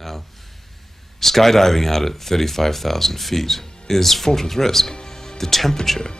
Now, skydiving out at 35,000 feet is fraught with risk. The temperature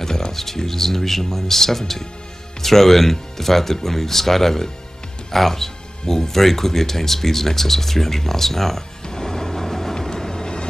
at that altitude is in the region of minus 70. Throw in the fact that when we skydive it out, we'll very quickly attain speeds in excess of 300 miles an hour.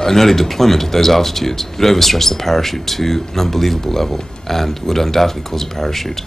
An early deployment at those altitudes would overstress the parachute to an unbelievable level and would undoubtedly cause a parachute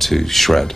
to shred,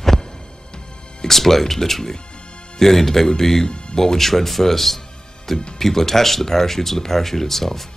explode, literally. The only debate would be what would shred first, the people attached to the parachutes or the parachute itself.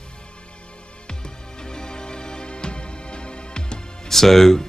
So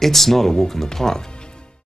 it's not a walk in the park.